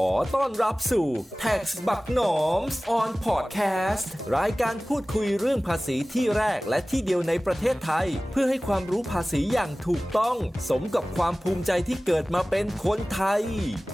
ขอต้อนรับสู่ Tax บักหนอม on podcast รายการพูดคุยเรื่องภาษีที่แรกและที่เดียวในประเทศไทย เพื่อให้ความรู้ภาษีอย่างถูกต้อง สมกับความภูมิใจที่เกิดมาเป็นคนไทย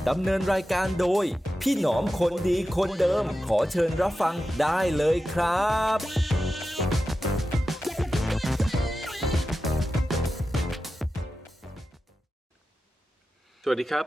ดำเนินรายการโดย พี่หนอมคนดีคนเดิม ขอเชิญรับฟังได้เลยครับสวัสดีครับ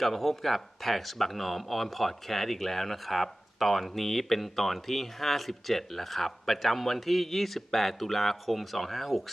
กลับมาพบกับ Tax บักหนอม on podcast อีกแล้วนะครับ ตอนนี้เป็นตอนที่ 57 แล้วครับ ประจำวันที่ 28 ตุลาคม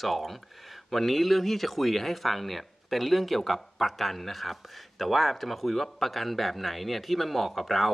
2562 วันนี้เรื่องที่จะคุยให้ฟังเนี่ย เป็นเรื่องเกี่ยวกับประกันนะครับ แต่ว่าจะมาคุยว่าประกันแบบไหนเนี่ยที่มันเหมาะกับเรา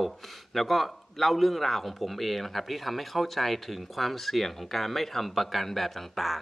แล้วก็เล่าเรื่องราวของผมเองนะครับ ที่ทำให้เข้าใจถึงความเสี่ยงของการไม่ทำประกันแบบต่าง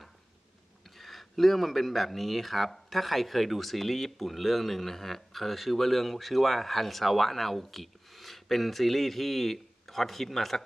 ๆ เรื่องมันเป็นแบบนี้ครับ ถ้าใครเคยดูซีรีส์ญี่ปุ่นเรื่องหนึ่งนะฮะเขาจะชื่อว่าเรื่องชื่อว่าฮันซาวะนาโอกิ เป็นซีรีส์ที่ฮอตฮิตมาสัก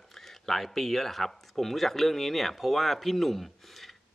หลายปีแล้วแหละครับ ผมรู้จักเรื่องนี้เนี่ยเพราะว่าพี่หนุ่ม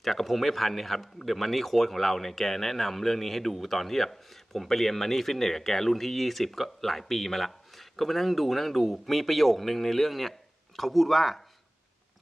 จักรพงษ์ เมษพันธุ์เนี่ยครับ The Money Coach ของเราเนี่ยแกแนะนำเรื่องนี้ให้ดูตอนที่แบบผมไปเรียน Money Fitness กับแกรุ่นที่ 20 ก็หลายปีมาละ ก็ไปนั่งดูนั่งดูมีประโยคนึงในเรื่องเนี่ยเขาพูดว่า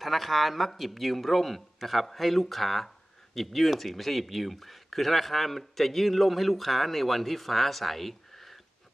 ธนาคารมักหยิบยืมร่มนะครับให้ลูกค้าหยิบยื่นสิไม่ใช่หยิบยืม คือธนาคารมันจะยื่นร่มให้ลูกค้าในวันที่ฟ้าใส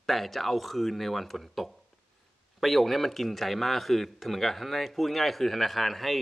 แต่จะเอาคืนในวันฝนตก ประโยคนี้มันกินใจมากคือเหมือนกับท่านได้พูดง่ายคือธนาคารให้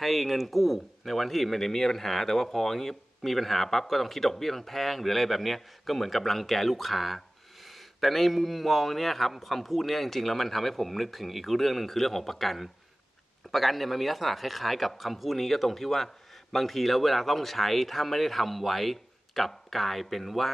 ให้เงินกู้ในวันที่ไม่ได้มีปัญหา แต่ว่าพอนี้มีปัญหาปั๊บก็ต้องคิดดอกเบี้ยแพงๆหรืออะไรแบบนี้ก็เหมือนกับรังแกลูกค้า แต่ในมุมมองเนี่ยครับคำพูดเนี่ยจริงๆแล้วมันทำให้ผมนึกถึงอีกเรื่องหนึ่งคือเรื่องของประกัน ประกันเนี่ยมันมีลักษณะคล้ายๆ กับคำพูดนี้ก็ตรงที่ว่า บางทีแล้วเวลาต้องใช้ถ้าไม่ได้ทำไว้กับกลายเป็นว่า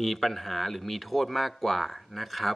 มีปัญหาหรือมีโทษมากกว่านะครับ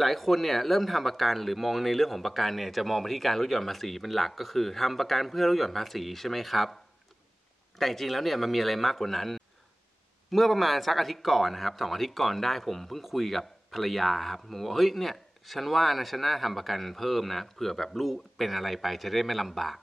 หลายคนเนี่ยเริ่มทำประกันหรือมองในเรื่องของประกันเนี่ยจะมองไปที่การลดหย่อนภาษีเป็นหลักก็คือทำประกันเพื่อลดหย่อนภาษีใช่ไหมครับ แต่จริงแล้วเนี่ยมันมีอะไรมากกว่านั้น เมื่อประมาณสักอาทิตย์ก่อนนะครับสองอาทิตย์ก่อนได้ผมเพิ่งคุยกับภรรยาครับผมว่าเฮ้ยเนี่ยฉันว่านะฉันน่าทำประกันเพิ่มนะเผื่อแบบลูกเป็นอะไรไปจะได้ไม่ลำบาก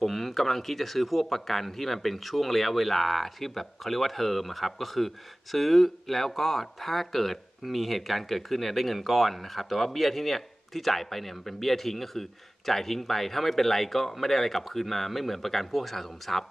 ผมกำลังคิดจะซื้อพวกประกันที่มันเป็นช่วงระยะเวลาที่แบบเขาเรียกว่าเทอมครับก็คือซื้อแล้วก็ถ้าเกิดมีเหตุการณ์เกิดขึ้นเนี่ยได้เงินก้อนนะครับแต่ว่าเบี้ยที่เนี่ยที่จ่ายไปเนี่ยมันเป็นเบี้ยทิ้งก็คือจ่ายทิ้งไป ถ้าไม่เป็นไรก็ไม่ได้อะไรกลับคืนมา ไม่เหมือนประกันพวกสะสมทรัพย์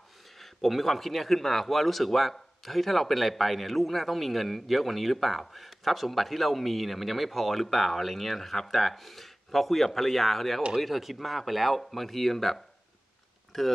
ผมมีความคิดเนี้ยขึ้นมาเพราะว่ารู้สึกว่าเฮ้ยถ้าเราเป็นอะไรไปเนี่ยลูกน่าต้องมีเงินเยอะกว่านี้หรือเปล่า ทรัพย์สมบัติที่เรามีเนี่ยมันยังไม่พอหรือเปล่าอะไรเงี้ยนะครับ แต่พอคุยกับภรรยาเขาเนี่ยเขาบอกเฮ้ยเธอคิดมากไปแล้ว บางทีมันแบบ เธอ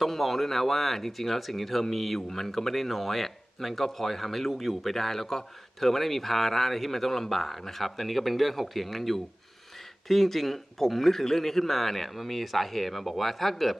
ต้องมองด้วยนะว่าจริง ๆ แล้วสิ่งที่เธอมีอยู่มันก็ไม่ได้น้อยอะมันก็พอจะทำให้ลูกอยู่ไปได้ แล้วก็เธอไม่ได้มีภาระอะไรที่มันต้องลำบากนะครับอันนี้ก็เป็นเรื่องถกเถียงกันอยู่ ที่จริง ๆ ผมนึกถึงเรื่องนี้ขึ้นมาเนี่ยมันมีสาเหตุมาบอกว่าถ้าเกิด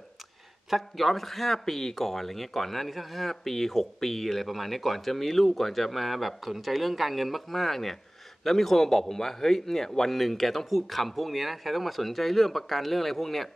สักย้อนไปสักห้าปีก่อนอะไรเงี้ยก่อนหน้านี้สักห้าปีหกปีอะไรประมาณนี้ก่อนจะมีลูกก่อนจะมาแบบสนใจเรื่องการเงินมาก ๆ เนี่ย แล้วมีคนมาบอกผมว่าเฮ้ยเนี่ยวันหนึ่งแกต้องพูดคำพวกนี้นะแกต้องมาสนใจเรื่องประกันเรื่องอะไรพวกเนี้ย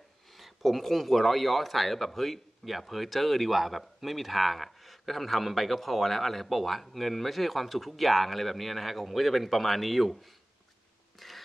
ผมคงหัวเร้อยย้อใส่แล้วแบบเฮ้ยอย่าเพ้อเจ้อดีกว่าแบบไม่มีทางอะก็ทำทำมันไปก็พอแล้วอะไรเปล่าวะเงินไม่ใช่ความสุขทุกอย่างอะไรแบบนี้นะฮะผมก็จะเป็นประมาณนี้อยู่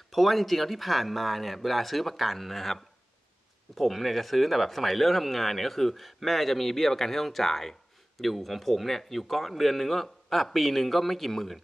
เพราะว่าจริงๆแล้วที่ผ่านมาเนี่ยเวลาซื้อประกันนะครับ ผมเนี่ยจะซื้อแต่แบบสมัยเริ่มทำงานเนี่ยก็คือ แม่จะมีเบี้ยประกันที่ต้องจ่าย อยู่ของผมเนี่ยอยู่ก็เดือนหนึ่งก็อะปีหนึ่งก็ไม่กี่หมื่น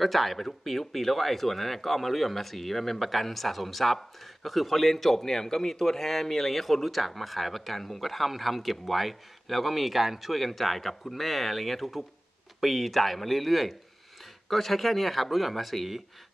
ก็จ่ายไปทุกปีทุกปีแล้วก็ไอ้ส่วนนั้นก็เอามาลดหย่อนภาษีมันเป็นประกันสะสมทรัพย์ ก็คือพอเรียนจบเนี่ยมันก็มีตัวแทนมีอะไรเงี้ยคนรู้จักมาขายประกันผมก็ทำทำเก็บไว้ แล้วก็มีการช่วยกันจ่ายกับคุณแม่อะไรเงี้ยทุก ๆ ปีจ่ายมาเรื่อย ๆ ก็ใช้แค่นี้ครับลดหย่อนภาษี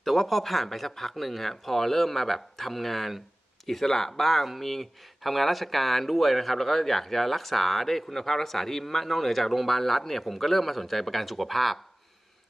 แต่ว่าพอผ่านไปสักพักหนึ่งฮะพอเริ่มมาแบบทำงานอิสระบ้างมีทำงานราชการด้วยนะครับ แล้วก็อยากจะรักษาได้คุณภาพรักษาที่นอกเหนือจากโรงพยาบาลรัฐเนี่ยผมก็เริ่มมาสนใจประกันสุขภาพ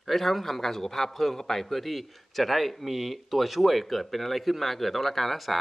เฮ้ยถ้าต้องทำกันสุขภาพเพิ่มเข้าไปเพื่อที่จะได้มีตัวช่วยเกิดเป็นอะไรขึ้นมาเกิดต้องรับการรักษา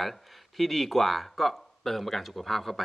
ที่ดีกว่า ก็เติมประกันสุขภาพเข้าไป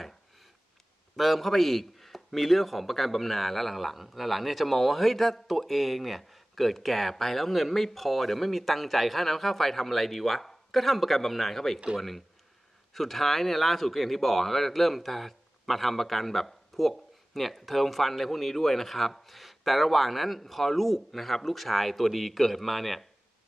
เติมเข้าไปอีกมีเรื่องของประกันบำนาญแล้วหลังๆหลังๆเนี่ยจะมองว่าเฮ้ยถ้าตัวเองเนี่ยเกิดแก่ไปแล้วเงินไม่พอเดี๋ยวไม่มีตังค์จ่ายค่าน้ำค่าไฟทำอะไรดีวะก็ทำประกันบำนาญเข้าไปอีกตัวหนึ่งสุดท้ายเนี่ยล่าสุดก็อย่างที่บอกก็จะเริ่มมาทำประกันแบบพวก เนี่ยเทอมฟันอะไรพวกนี้ด้วยนะครับ แต่ระหว่างนั้นพอลูกนะครับลูกชายตัวดีเกิดมาเนี่ย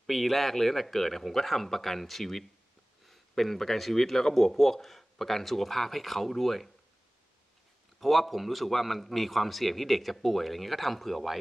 ปีแรกเลยตั้งแต่เกิดเนี่ยผมก็ทำประกันชีวิต เป็นประกันชีวิตแล้วก็บวกพวกประกันสุขภาพให้เขาด้วย เพราะว่าผมรู้สึกว่ามันมีความเสี่ยงที่เด็กจะป่วยอะไรเงี้ยก็ทำเผื่อไว้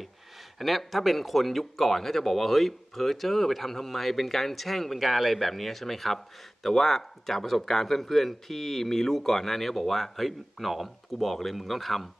อันนี้ถ้าเป็นคนยุคก่อนก็จะบอกว่าเฮ้ยเพอเจอร์ไปทำทำไม เป็นการแช่งเป็นการอะไรแบบนี้ใช่ไหมครับ แต่ว่าจากประสบการณ์เพื่อนๆที่มีลูกก่อนหน้านี้บอกว่าเฮ้ยหนอมกูบอกเลยมึงต้องทำ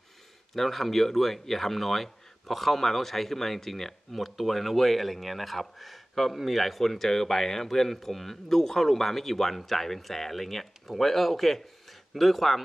แล้วต้องทำเยอะด้วย อย่าทำน้อยพอเข้ามาต้องใช้ขึ้นมาจริงๆเนี่ยหมดตัวเลยนะเว้ยอะไรเงี้ยนะครับ ก็มีหลายคนเจอไปนะเพื่อนผมลูกเข้าโรงพยาบาลไม่กี่วันจ่ายเป็นแสนอะไรเงี้ยผมก็เออโอเค ด้วยความ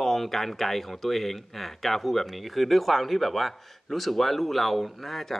มองการไกลของตัวเองอ่ากล้าพูดแบบนี้คือด้วยความที่แบบว่ารู้สึกว่าลูกเราน่าจะ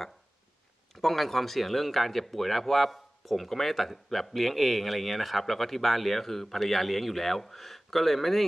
ป้องกันความเสี่ยงเรื่องการเจ็บป่วยได้เพราะว่าผมก็ไม่ได้ตัดแบบเลี้ยงเองอะไรเงี้ยนะครับ แล้วก็ที่บ้านเลี้ยงก็คือภรรยาเลี้ยงอยู่แล้ว ก็เลยไม่ได้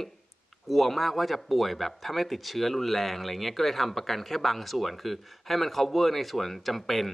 กลัวมากว่าจะป่วยแบบถ้าไม่ติดเชื้อรุนแรงอะไรเงี้ยก็เลยทำประกันแค่บางส่วนคือ ให้มัน cover ในส่วนจำเป็น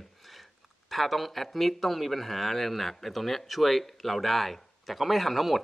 ถ้าต้องแอดมิดต้องมีปัญหาอะไรหนักไอ้ตรงเนี้ยช่วยเราได้ แต่ก็ไม่ทำทั้งหมด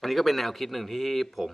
อันนี้ก็เป็นแนวคิดหนึ่งที่ผม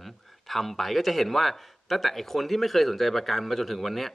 ทำไปก็จะเห็นว่าตั้งแต่ไอคนที่ไม่เคยสนใจประกันมาจนถึงวันเนี้ย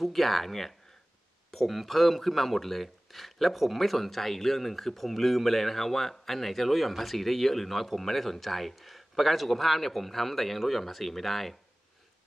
ทุกอย่างเนี่ยผมเพิ่มขึ้นมาหมดเลย และผมไม่สนใจอีกเรื่องหนึ่งคือผมลืมไปเลยนะครับว่าอันไหนจะลดหย่อนภาษีได้เยอะหรือน้อยผมไม่ได้สนใจ ประกันสุขภาพเนี่ยผมทำแต่ยังลดหย่อนภาษีไม่ได้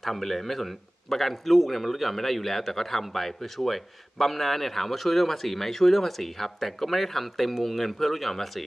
ทำไปเลยไม่สนประกันลูกเนี่ยมันลดหย่อนไม่ได้อยู่แล้ว แต่ก็ทำไปเพื่อช่วยบำนาญเนี่ยถามว่าช่วยเรื่องภาษีไหมช่วยเรื่องภาษีครับแต่ก็ไม่ได้ทำเต็มวงเงินเพื่อลดหย่อนภาษี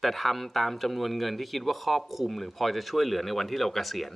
แต่ทำตามจำนวนเงินที่คิดว่าครอบคลุม หรือพอจะช่วยเหลือในวันที่เราเกษียณ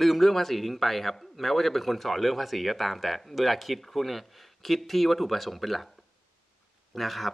ลืมเรื่องภาษีทิ้งไปครับ แม้ว่าจะเป็นคนสอนเรื่องภาษีก็ตาม แต่เวลาคิดพวกเนี้ยคิดที่วัตถุประสงค์เป็นหลักนะครับ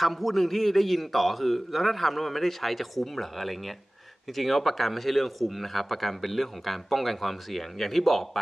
คำพูดหนึ่งที่ได้ยินต่อคือ แล้วถ้าทำแล้วมันไม่ได้ใช้จะคุ้มเหรออะไรเงี้ยจริงๆแล้วประกันไม่ใช่เรื่องคุ้มนะครับ ประกันเป็นเรื่องของการป้องกันความเสี่ยง อย่างที่บอกไป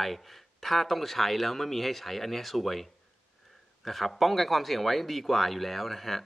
ถ้าต้องใช้แล้วไม่มีให้ใช้อันนี้ซวยนะครับป้องกันความเสี่ยงไว้ดีกว่าอยู่แล้วนะฮะ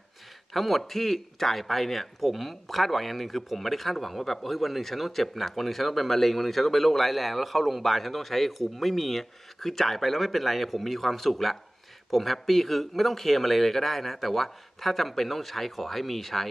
ทั้งหมดที่จ่ายไปเนี่ยผมคาดหวังอย่างหนึ่งคือ ผมไม่ได้คาดหวังว่าแบบเฮ้ยวันหนึ่งฉันต้องเจ็บหนักวันหนึ่งฉันต้องเป็นมะเร็งวันหนึ่งฉันต้องเป็นโรคร้ายแรงแล้วเข้าโรงพยาบาลฉันต้องใช้คุ้มไม่มี คือจ่ายไปแล้วไม่เป็นไรเนี่ยผมมีความสุขละ ผม happy คือไม่ต้องเคลมอะไรเลยก็ได้นะ แต่ว่าถ้าจำเป็นต้องใช้ขอให้มีใช้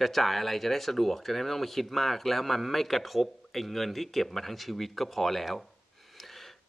จะจ่ายอะไรจะได้สะดวกจะได้ไม่ต้องไปคิดมาก แล้วมันไม่กระทบไอ้เงินที่เก็บมาทั้งชีวิตก็พอแล้ว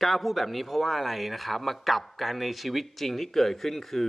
กล้าพูดแบบนี้เพราะว่าอะไรนะครับมากับกันในชีวิตจริงที่เกิดขึ้นคือ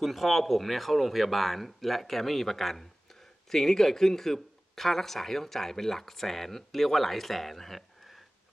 คุณพ่อผมเนี่ยเข้าโรงพยาบาล และแกไม่มีประกัน สิ่งที่เกิดขึ้นคือค่ารักษาที่ต้องจ่ายเป็นหลักแสน เรียกว่าหลายแสนนะฮะ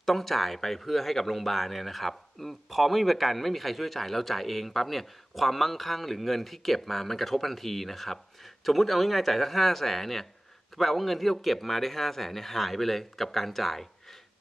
ต้องจ่ายไปเพื่อให้กับโรงพยาบาลเนี่ยนะครับ พอไม่มีประกันไม่มีใครช่วยจ่ายเราจ่ายเองปั๊บเนี่ยความมั่งคั่งหรือเงินที่เก็บมามันกระทบทันทีนะครับ สมมุติเอาง่ายๆจ่ายสักห้าแสนเนี่ยแปลว่าเงินที่เราเก็บมาได้ห้าแสนเนี่ยหายไปเลยกับการจ่าย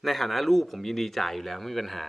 ในฐานะลูกผมยินดีจ่ายอยู่แล้วไม่มีปัญหา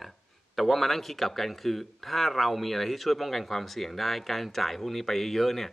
แต่ว่ามานั่งคิดกับกันคือ ถ้าเรามีอะไรที่ช่วยป้องกันความเสี่ยงได้ การจ่ายพวกนี้ไปเยอะๆเนี่ย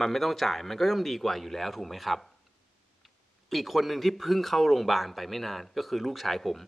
มันไม่ต้องจ่ายมันก็ย่อมดีกว่าอยู่แล้วถูกไหมครับอีกคนหนึ่งที่เพิ่งเข้าโรงพยาบาลไปไม่นานก็คือลูกชายผม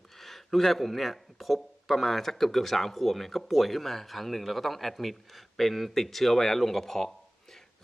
ลูกชายผมเนี่ยพบ ประมาณสักเกือบเกือบสามขวบเนี่ยก็ป่วยขึ้นมาครั้งหนึ่งแล้วก็ต้องแอดมิดเป็นติดเชื้อไวรัสลงกระเพาะ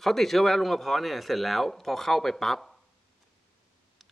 เขาติดเชื้อไวรัสลงกระเพาะเนี่ยเสร็จแล้วพอเข้าไปปั๊บ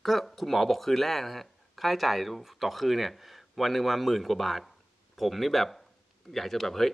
ก็คุณหมอบอกคืนแรกนะฮะค่าใช้จ่ายต่อคืนเนี่ย วันหนึ่งมาหมื่นกว่าบาท ผมนี่แบบอยากจะแบบเฮ้ย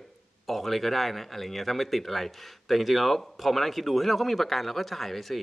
ออกเลยก็ได้นะอะไรเงี้ยถ้าไม่ติดอะไร แต่จริงๆแล้วพอมานั่งคิดดูให้เราก็มีประกันเราก็จ่ายไปสิ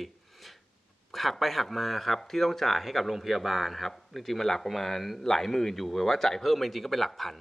หักไปหักมาครับที่ต้องจ่ายให้กับโรงพยาบาลครับจริงๆมันหลักประมาณหลายหมื่นอยู่แต่ว่าจ่ายเพิ่มจริงๆก็เป็นหลักพัน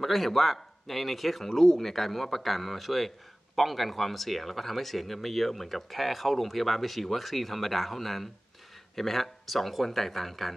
มันก็เห็นว่าในในเคสของลูกเนี่ยกลายเป็นว่าประกันมาช่วยป้องกันความเสี่ยง แล้วก็ทำให้เสียเงินไม่เยอะเหมือนกับแค่เข้าโรงพยาบาลไปฉีดวัคซีนธรรมดาเท่านั้น เห็นไหมฮะสองคนแตกต่างกัน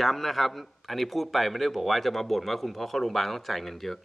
ย้ำนะครับ อันนี้พูดไปไม่ได้บอกว่าจะมาบ่นว่าคุณพ่อเข้าโรงพยาบาลต้องจ่ายเงินเยอะ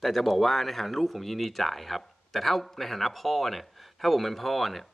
แต่จะบอกว่าในฐานะลูกผมยินดีจ่ายครับ แต่ถ้าในฐานะพ่อเนี่ย ถ้าผมเป็นพ่อเนี่ย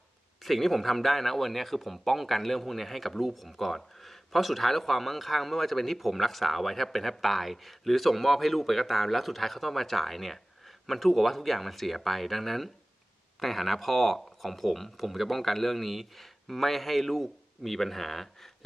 สิ่งที่ผมทำได้นะวันนี้คือผมป้องกันเรื่องพวกนี้ให้กับลูกผมก่อน เพราะสุดท้ายแล้วความมั่งคั่งไม่ว่าจะเป็นที่ผมรักษาไว้แทบเป็นแทบตาย หรือส่งมอบให้ลูกไปก็ตาม แล้วสุดท้ายเขาต้องมาจ่ายเนี่ยมันทุกข์กับว่าทุกอย่างมันเสียไป ดังนั้น ในฐานะพ่อของผม ผมจะป้องกันเรื่องนี้ ไม่ให้ลูกมีปัญหา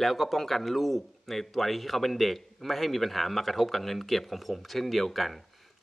แล้วก็ป้องกันลูกในวัยที่เขาเป็นเด็ก ไม่ให้มีปัญหามากระทบกับเงินเก็บของผม เช่นเดียวกัน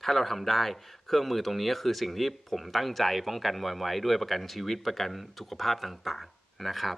ถ้าเราทำได้เครื่องมือตรงนี้ก็คือสิ่งที่ผมตั้งใจป้องกันไว้ด้วยประกันชีวิตประกันสุขภาพต่างๆนะครับ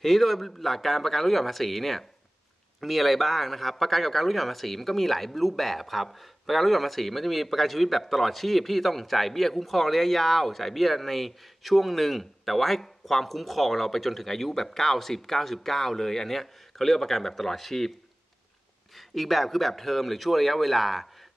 ทีนี้โดยหลักการประกันลดหย่อนภาษีเนี่ยมีอะไรบ้างนะครับ ประกันกับการลดหย่อนภาษีมันก็มีหลายรูปแบบครับประกันลดหย่อนภาษีมันจะมีประกันชีวิตแบบตลอดชีพที่ต้องจ่ายเบี้ยคุ้มครองระยะยาว จ่ายเบี้ยในช่วงหนึ่งแต่ว่าให้ความคุ้มครองเราไปจนถึงอายุแบบ 90 99 เลย อันเนี้ยเขาเรียกประกันแบบตลอดชีพ อีกแบบคือแบบเทอมหรือช่วงระยะเวลา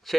เช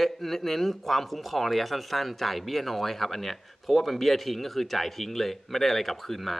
เน้นความคุ้มครองระยะสั้น ๆ จ่ายเบี้ยน้อยครับอันเนี้ยเพราะว่าเป็นเบี้ยทิ้งก็คือจ่ายทิ้งเลยไม่ได้อะไรกลับคืนมา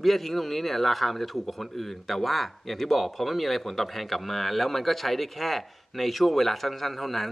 เบี้ยทิ้งตรงนี้เนี่ยราคามันจะถูกกว่าคนอื่น แต่ว่าอย่างที่บอกพอไม่มีอะไรผลตอบแทนกลับมา แล้วมันก็ใช้ได้แค่ในช่วงเวลาสั้น ๆ เท่านั้น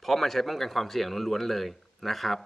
เพราะมันใช้ป้องกันความเสี่ยงล้วนๆเลยนะครับ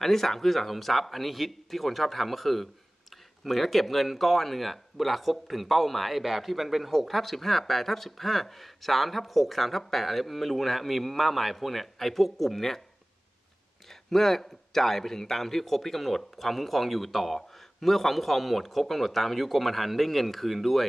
อันที่ 3 คือสะสมทรัพย์ อันนี้ฮิตที่คนชอบทำก็คือ เหมือนกับเก็บเงินก้อนหนึ่งอะเวลาครบถึงเป้าหมายไอ้แบบที่มันเป็น6ทับ15 8ทับ15 3ทับ6 3ทับ8อะไรไม่รู้นะฮะมีมากมายพวกเนี้ยไอ้พวกกลุ่มเนี้ยเมื่อจ่ายไปถึงตามที่ครบที่กำหนดความคุ้มครองอยู่ต่อ เมื่อความคุ้มครองหมดครบกำหนดตามอายุกรมธรรม์ได้เงินคืนด้วย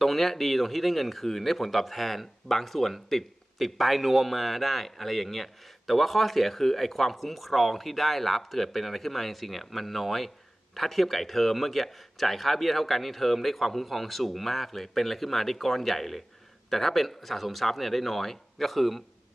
ตรงเนี้ยดีตรงที่ได้เงินคืนได้ผลตอบแทน บางส่วนติดติดปลายนวมมาได้อะไรอย่างเงี้ยแต่ว่าข้อเสียคือไอ้ความคุ้มครองที่ได้รับเกิดเป็นอะไรขึ้นมาจริงๆเนี่ยมันน้อย ถ้าเทียบกับไอเทอมเมื่อกี้จ่ายค่าเบี้ยเท่ากันนี่เทอมได้ความคุ้มครองสูงมากเลย เป็นอะไรขึ้นมาได้ก้อนใหญ่เลย แต่ถ้าเป็นสะสมทรัพย์เนี่ยได้น้อยก็คือ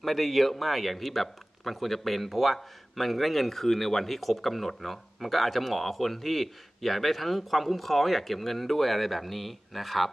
ไม่ได้เยอะมากอย่างที่แบบมันควรจะเป็น เพราะว่ามันได้เงินคืนในวันที่ครบกำหนดเนาะมันก็อาจจะเหมาะคนที่อยากได้ทั้งความคุ้มครองอยากเก็บเงินด้วยอะไรแบบนี้นะครับ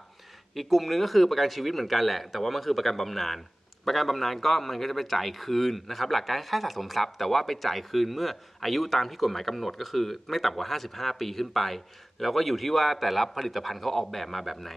อีกกลุ่มหนึ่งก็คือประกันชีวิตเหมือนกันแหละ แต่ว่ามันคือประกันบำนาญ ประกันบำนาญก็มันก็จะไปจ่ายคืนนะครับหลักการค่าสะสมทรัพย์ แต่ว่าไปจ่ายคืนเมื่ออายุตามที่กฎหมายกำหนดก็คือไม่ต่ำกว่า 55 ปีขึ้นไป แล้วก็อยู่ที่ว่าแต่ละผลิตภัณฑ์เขาออกแบบมาแบบไหน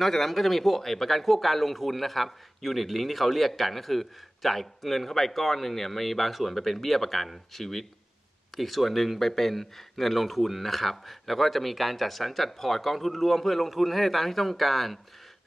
นอกจากนั้นก็จะมีพวกไอ้ประกันควบการลงทุนนะครับยูนิตลิงที่เขาเรียกกันก็คือ จ่ายเงินเข้าไปก้อนหนึ่งเนี่ยมีบางส่วนไปเป็นเบี้ยประกันชีวิต อีกส่วนหนึ่งไปเป็นเงินลงทุนนะครับแล้วก็จะมีการจัดสรรจัดพอร์ตกองทุนรวมเพื่อลงทุนให้ตามที่ต้องการ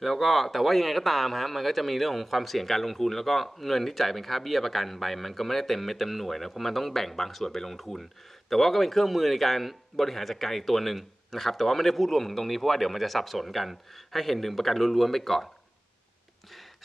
แล้วก็แต่ว่ายังไงก็ตามฮะมันก็จะมีเรื่องของความเสี่ยงการลงทุน แล้วก็เงินที่จ่ายเป็นค่าเบี้ยประกันไป มันก็ไม่ได้เต็มไม่เต็มหน่วยนะเพราะมันต้องแบ่งบางส่วนไปลงทุน แต่ว่าก็เป็นเครื่องมือในการบริหารจัดการอีกตัวหนึ่งนะครับแต่ว่าไม่ได้พูดรวมถึงตรงนี้เพราะว่าเดี๋ยวมันจะสับสนกัน ให้เห็นถึงประกันล้วนๆไปก่อน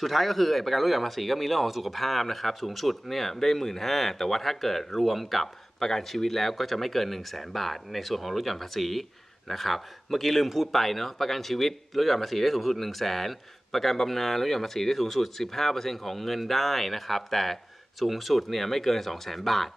สุดท้ายก็คือไอ้ประกันลดหย่อนภาษีก็มีเรื่องของสุขภาพนะครับสูงสุดเนี่ยได้หมื่นห้าแต่ว่าถ้าเกิดรวมกับประกันชีวิตแล้วก็จะไม่เกิน 1 0 0 0 0แบาท ในส่วนของลดหย่อนภาษี นะครับเมื่อกี้ลืมพูดไปเนาะประกันชีวิตลดหย่อนภาษีได้สูงสุด 1 0 0 0 0แประกันบำนาญลดหย่อนภาษีได้สูงสุด 15%ของเงินได้นะครับแต่สูงสุดเนี่ยไม่เกิน 2 0 0 0 0 0 บาท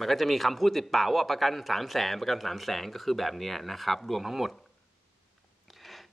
มันก็จะมีคำพูดติดปากว่าประกัน 3 0 0 0 0 0ประกัน 3 0 0 0 0 0 ก็คือแบบนี้นะครับรวมทั้งหมด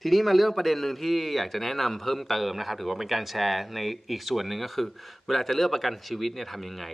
ทีนี้มาเรื่องประเด็นหนึ่งที่อยากจะแนะนำเพิ่มเติมนะครับถือว่าเป็นการแชร์ในอีกส่วนหนึ่งก็คือ เวลาจะเลือกประกันชีวิตเนี่ยทำยังไง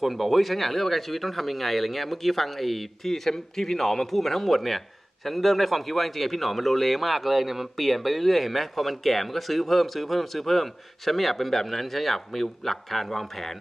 คนบอกเฮ้ยฉันอยากเลือกประกันชีวิตต้องทำยังไงอะไรเงี้ยเมื่อกี้ฟังไอ้ที่ฉันที่พี่หนอมันพูดมาทั้งหมดเนี่ย ฉันเริ่มได้ความคิดว่าจริงๆไอ้พี่หนอมันโลเลมากเลยเนี่ยมันเปลี่ยนไปเรื่อยๆเห็นไหมพอมันแก่มันก็ซื้อเพิ่มซื้อเพิ่มซื้อเพิ่ม ฉันไม่อยากเป็นแบบนั้นฉันอยากมีหลักการวางแผน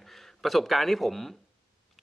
ประสบการณ์ที่ผม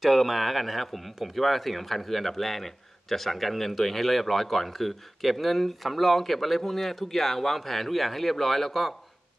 เจอมากันนะฮะผมผมคิดว่าสิ่งสำคัญคืออันดับแรกเนี่ยจัดสรรการเงินตัวเองให้เรียบร้อยก่อนคือ เก็บเงินสำรองเก็บอะไรพวกเนี้ยทุกอย่างวางแผนทุกอย่างให้เรียบร้อย แล้วก็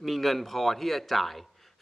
มีเงินพอที่จะจ่าย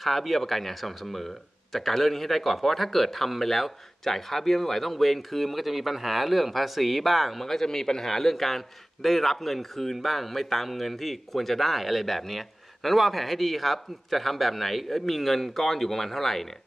ค่าเบี้ยประกันอย่างสม่ำเสมอ จากการเรื่องนี้ให้ได้ก่อนเพราะว่าถ้าเกิดทำไปแล้วจ่ายค่าเบี้ยไม่ไหวต้องเวนคืน มันก็จะมีปัญหาเรื่องภาษีบ้าง มันก็จะมีปัญหาเรื่องการได้รับเงินคืนบ้าง ไม่ตามเงินที่ควรจะได้อะไรแบบนี้นั้นวางแผนให้ดีครับ จะทำแบบไหนมีเงินก้อนอยู่ประมาณเท่าไหร่เนี่ย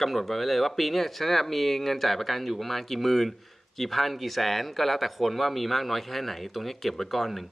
กำหนดไว้เลยว่าปีนี้ฉันมีเงินจ่ายประกันอยู่ประมาณกี่หมื่นกี่พันกี่แสนก็แล้วแต่คนว่ามีมากน้อยแค่ไหน ตรงนี้เก็บไว้ก้อนหนึ่ง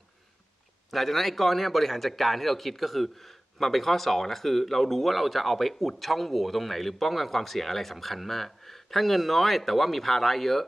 หลังจากนั้นไอ้ก้อนนี้บริหารจัดการที่เราคิดก็คือ มันเป็นข้อ2นะคือ เรารู้ว่าเราจะเอาไปอุดช่องโหว่ตรงไหน หรือป้องกันความเสี่ยงอะไรสำคัญมาก ถ้าเงินน้อยแต่ว่ามีภาระเยอะ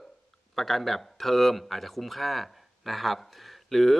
ประกันแบบเทอมอาจจะคุ้มค่านะครับ หรือ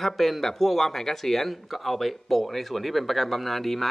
ถ้าเป็นแบบพวกวางแผนเกษียณก็เอาไปโปะในส่วนที่เป็นประกันบำนาญดีไหม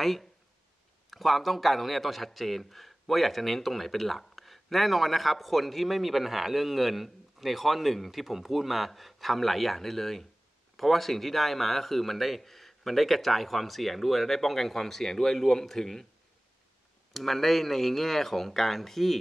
ความต้องการตรงนี้ต้องชัดเจน ว่าอยากจะเน้นตรงไหนเป็นหลัก แน่นอนนะครับ คนที่ไม่มีปัญหาเรื่องเงินในข้อหนึ่งที่ผมพูดมาทำหลายอย่างได้เลย เพราะว่าสิ่งที่ได้มาก็คือมันได้ มันได้กระจายความเสี่ยงด้วย และได้ป้องกันความเสี่ยงด้วยรวมถึง มันได้ในแง่ของการที่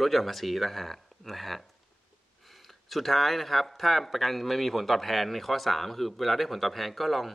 ลดหย่อนภาษีต่างหากนะฮะสุดท้ายนะครับ ถ้าประกันไม่มีผลตอบแทนในข้อ 3 คือเวลาได้ผลตอบแทนก็ลอง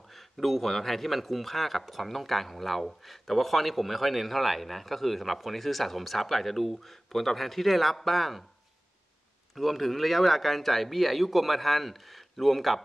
ดูผลตอบแทนที่มันคุ้มค่ากับความต้องการของเรา แต่ว่าข้อนี้ผมไม่ค่อยเน้นเท่าไหร่นะ ก็คือสำหรับคนที่ซื้อสะสมทรัพย์อาจจะดูผลตอบแทนที่ได้รับบ้าง รวมถึงระยะเวลาการจ่ายเบี้ยอายุกรมธรรม์รวมกับ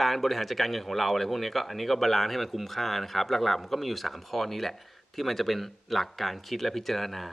การบริหารจัดการเงินของเราอะไรพวกนี้ก็อันนี้ก็ balance ให้มันคุ้มค่านะครับ หลักๆมันก็มีอยู่ 3 ข้อนี้แหละ ที่มันจะเป็นหลักการคิดและพิจารณา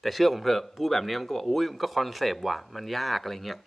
แต่เชื่อผมเถอะพูดแบบนี้มันก็บอกอุ้ยมันก็ concept ว่ะมันยากอะไรเงี้ย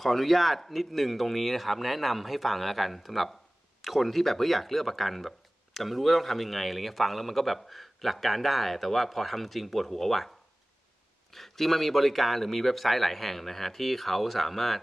ขออนุญาตนิดหนึ่งตรงนี้นะครับ แนะนำให้ฟังแล้วกันสำหรับคนที่แบบเอออยากเลือกประกันแบบ แต่ไม่รู้ว่าต้องทำยังไงอะไรเงี้ยฟังแล้วมันก็แบบหลักการได้ แต่ว่าพอทำจริงปวดหัวว่ะจริงมันมีบริการหรือมีเว็บไซต์หลายแห่งนะฮะที่เขาสามารถ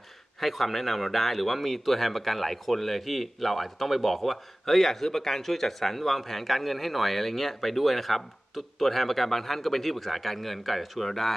ให้ความแนะนำเราได้ หรือว่ามีตัวแทนประกันหลายคนเลยที่เราอาจจะต้องไปบอกเขาว่าเฮ้ยอยากซื้อประกันช่วยจัดสรรวางแผนการเงินให้หน่อยอะไรเงี้ยไปด้วยนะครับตตัวแทนประกันบางท่านก็เป็นที่ปรึกษาการเงินก็อาจจะช่วยเราได้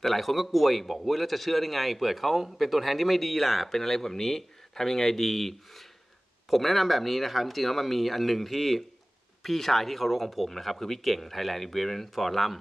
แต่หลายคนก็กลัวอีกบอกว่าแล้วจะเชื่อได้ไง เปิดเขาเป็นตัวแทนที่ไม่ดีล่ะเป็นอะไรแบบนี้ทำยังไงดี ผมแนะนำแบบนี้นะครับ จริงๆแล้วมันมีอันหนึ่งที่พี่ชายที่เคารพของผมนะครับคือพี่เก่ง Thailand Investment Forum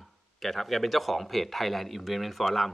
แกทำแกเป็นเจ้าของเพจ Thailand Investment Forum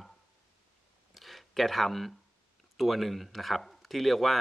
แกทำ ตัวหนึ่งนะครับ ที่เรียกว่า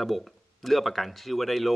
ระบบเลือกประกันชื่อว่าได้โล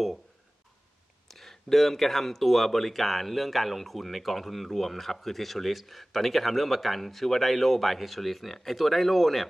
เดิมแกทำตัวบริการเรื่องการลงทุนในกองทุนรวมนะครับคือ t e s h o r i s ตอนนี้แกทำเรื่องประกันชื่อว่าได้โล by t e s h o r i s เนี่ยไอตัวได้โลเนี่ย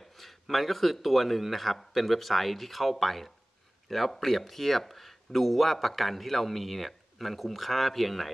มันก็คือตัวหนึ่งนะครับเป็นเว็บไซต์ที่เข้าไป แล้วเปรียบเทียบดูว่าประกันที่เรามีเนี่ยมันคุ้มค่าเพียงไหน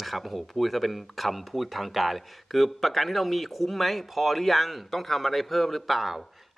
นะครับโอ้โหพูดถ้าเป็นคำพูดทางการเลย คือประกันที่เรามีคุ้มไหมพอหรือยังต้องทำอะไรเพิ่มหรือเปล่า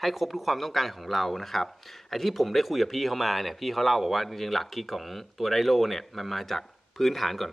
ให้ครบทุกความต้องการของเรานะครับไอ้ที่ผมได้คุยกับพี่เขามาเนี่ยพี่เขาเล่าบอกว่าจริงๆหลักคิดของตัวไดโลเนี่ยมันมาจากพื้นฐานก่อน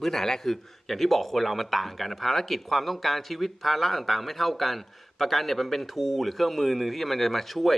พื้นฐานแรกคือ อย่างที่บอกคนเรามันต่างกันภารกิจความต้องการชีวิตภาระต่างๆ ไม่เท่ากัน ประกันเนี่ยมันเป็นทูหรือเครื่องมือหนึ่งที่มันจะมาช่วย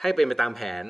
ให้เป็นไปตามแผน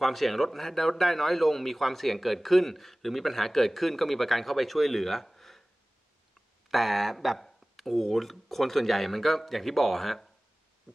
ความเสี่ยงลดได้น้อยลง มีความเสี่ยงเกิดขึ้น หรือมีปัญหาเกิดขึ้นก็มีประกันเข้าไปช่วยเหลือ แต่แบบโอ้คนส่วนใหญ่มันก็อย่างที่บอกฮะ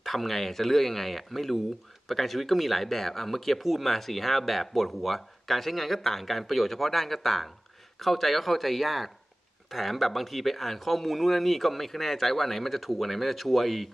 ทำไงจะเลือกยังไงอะไม่รู้ประกันชีวิตก็มีหลายแบบอะเมื่อกี้พูดมาสี่ห้าแบบปวดหัว การใช้งานก็ต่างกันประโยชน์เฉพาะด้านก็ต่าง เข้าใจก็เข้าใจยาก แถมแบบบางทีไปอ่านข้อมูลนู่นนี่ก็ไม่แน่ใจว่าไหนมันจะถูกไหนมันจะชัวร์อีก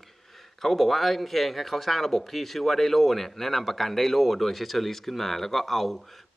เขาก็บอกว่าเออโอเคเขาสร้างระบบที่ชื่อว่า Dailo เนี่ยแนะนำประกัน Dailo โดย Treasurist ขึ้นมา แล้วก็เอา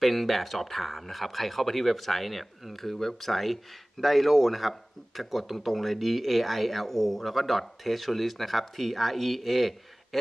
เป็นแบบสอบถามนะครับ ใครเข้าไปที่เว็บไซต์เนี่ยคือเว็บไซต์ Dailo นะครับจะกดตรงๆเลย D A I L O แล้วก็ dot t e s t l i s t นะครับ T R E A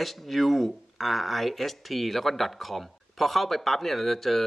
S U R I S T แล้วก็ .com พอเข้าไปปั๊บเนี่ยเราจะเจอ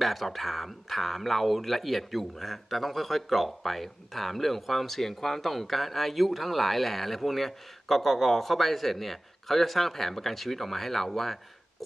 แบบสอบถาม ถามเราละเอียดอยู่นะฮะแต่ต้องค่อยๆ กรอกไป ถามเรื่องความเสี่ยงความต้องการอายุทั้งหลายแหล่อะไรพวกนี้กกกเข้าไปเสร็จเนี่ยเขาจะสร้างแผนประกันชีวิตออกมาให้เราว่า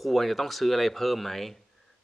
ควรจะต้องซื้ออะไรเพิ่มไหม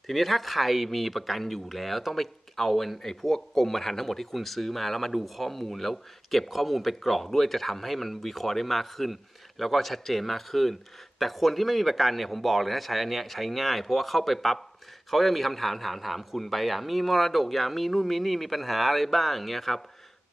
ทีนี้ถ้าใครมีประกันอยู่แล้วต้องไป เอาไอ้พวกกรมธรรม์ทั้งหมดที่คุณซื้อมาแล้วมาดูข้อมูลแล้วเก็บข้อมูลไปกรอกด้วยจะทำให้มันวิเคราะห์ได้มากขึ้น แล้วก็ชัดเจนมากขึ้น แต่คนที่ไม่มีประกันเนี่ยผมบอกเลยนะใช้อันเนี้ยใช้ง่าย เพราะว่าเข้าไปปั๊บเขาจะมีคำถามถามถามคุณไปอยากมีมรดกอยากมีนู่นมีนี่มีปัญหาอะไรบ้างเงี้ยครับ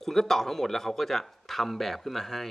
คุณก็ตอบทั้งหมดแล้วเขาก็จะทำแบบขึ้นมาให้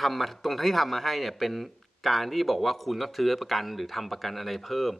ทำมาตรงที่ทำมาให้เนี่ยเป็นการที่บอกว่าคุณต้องซื้อประกันหรือทำประกันอะไรเพิ่ม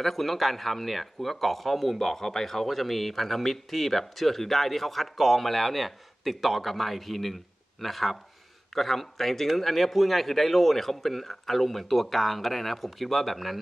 แล้วถ้าคุณต้องการทำเนี่ย คุณก็กรอกข้อมูลบอกเขาไปเขาก็จะมีพันธมิตรที่แบบเชื่อถือได้ที่เขาคัดกรองมาแล้วเนี่ย ติดต่อกลับมาอีกทีหนึ่งนะครับ ก็ทำแต่จริงๆอันนี้พูดง่ายคือได้โล่เนี่ยเขาเป็นอารมณ์เหมือนตัวกลางก็ได้นะ ผมคิดว่าแบบนั้น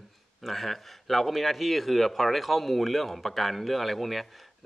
นะฮะเราก็มีหน้าที่คือพอเราได้ข้อมูลเรื่องของประกันเรื่องอะไรพวกนี้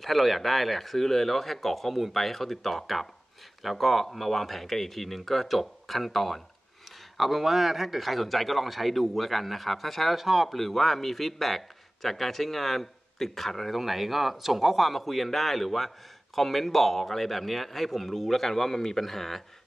ถ้าเราอยากได้เราอยากซื้อเลยแล้วก็แค่กรอกข้อมูลไปให้เขาติดต่อกลับ แล้วก็มาวางแผนกันอีกทีหนึ่งก็จบขั้นตอน เอาเป็นว่าถ้าเกิดใครสนใจก็ลองใช้ดูแล้วกันนะครับ ถ้าใช้แล้วชอบหรือว่ามีฟีดแบ็กจากการใช้งานติดขัดอะไรตรงไหน ก็ส่งข้อความมาคุยกันได้หรือว่าคอมเมนต์บอกอะไรแบบนี้ให้ผมรู้แล้วกันว่ามันมีปัญหา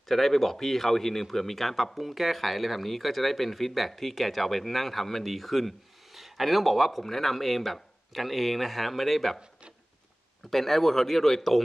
จะได้ไปบอกพี่เขาอีกทีหนึ่งเผื่อมีการปรับปรุงแก้ไขอะไรแบบนี้ก็จะได้เป็น feedback ที่แกจะเอาไปนั่งทำมันดีขึ้น อันนี้ต้องบอกว่าผมแนะนำเองแบบกันเองนะฮะไม่ได้แบบเป็น advertorial โดยตรง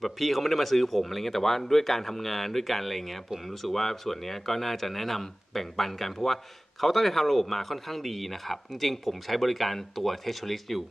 แบบพี่เขาไม่ได้มาซื้อผมอะไรเงี้ยแต่ว่าด้วยการทำงานด้วยการอะไรเงี้ยผมรู้สึกว่าส่วนนี้ก็น่าจะแนะนำแบ่งปันกัน เพราะว่าเขาตั้งใจทำระบบมาค่อนข้างดีนะครับ จริงๆ ผมใช้บริการตัว Treasurist อยู่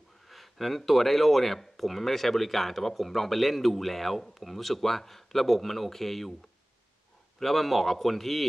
นั้นตัวไดโลเนี่ยผมไม่ได้ใช้บริการ แต่ว่าผมลองไปเล่นดูแล้ว ผมรู้สึกว่าระบบมันโอเคอยู่ แล้วมันเหมาะกับคนที่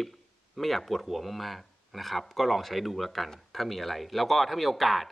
ไม่อยากปวดหัวมากๆนะครับ ก็ลองใช้ดูแล้วกัน ถ้ามีอะไร แล้วก็ถ้ามีโอกาส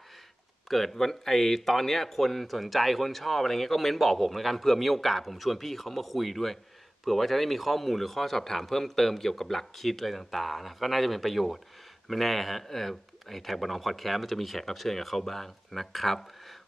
เกิดวันไอตอนเนี้ยคนสนใจคนชอบอะไรเงี้ยก็เม้นบอกผมแล้วกันเผื่อมีโอกาสผมชวนพี่เขามาคุยด้วยเผื่อว่าจะได้มีข้อมูลหรือข้อสอบถามเพิ่มเติมเกี่ยวกับหลักคิดอะไรต่างๆนะก็น่าจะเป็นประโยชน์ไม่แน่ฮะเออไอแท็กบอนองพอดแคสต์มันจะมีแขกรับเชิญกับเขาบ้างนะครับ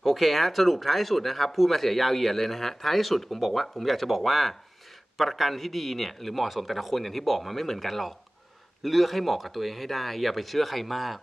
โอเคฮะสรุปท้ายสุดนะครับพูดมาเสียยาวเหยียดเลยนะฮะท้ายสุดผมบอกว่าผมอยากจะบอกว่า ประกันที่ดีเนี่ยหรือเหมาะสมแต่ละคนอย่างที่บอกมันไม่เหมือนกันหรอก เลือกให้เหมาะกับตัวเองให้ได้ อย่าไปเชื่อใครมาก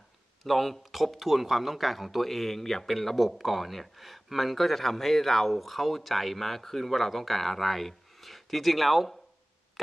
ลองทบทวนความต้องการของตัวเองอย่างเป็นระบบก่อนเนี่ย มันก็จะทำให้เราเข้าใจมากขึ้นว่าเราต้องการอะไร จริงๆแล้ว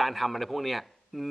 การทำอะไรพวกเนี้ย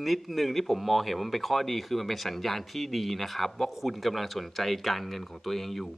นิดนึงที่ผมมองเห็นมันเป็นข้อดีคือมันเป็นสัญญาณที่ดีนะครับ ว่าคุณกำลังสนใจการเงินของตัวเองอยู่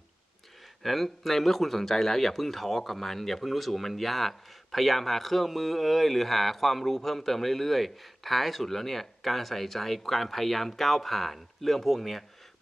ดังนั้นในเมื่อคุณสนใจแล้วอย่าเพิ่งท้อกับมัน อย่าเพิ่งรู้สึกว่ามันยาก พยายามหาเครื่องมือเอ้ยหรือหาความรู้เพิ่มเติมเรื่อยๆ ท้ายสุดแล้วเนี่ยการใส่ใจการพยายามก้าวผ่านเรื่องพวกนี้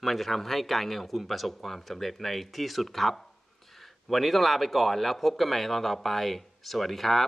มันจะทำให้การเงินของคุณประสบความสำเร็จในที่สุดครับ วันนี้ต้องลาไปก่อนแล้วพบกันใหม่ตอนต่อไป สวัสดีครับ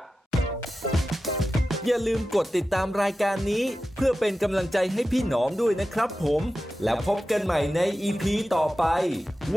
อย่าลืมกดติดตามรายการนี้ เพื่อเป็นกำลังใจให้พี่หนอมด้วยนะครับผม แล้วพบกันใหม่ใน EP ต่อไป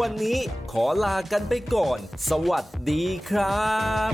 วันนี้ขอลากันไปก่อน สวัสดีครับ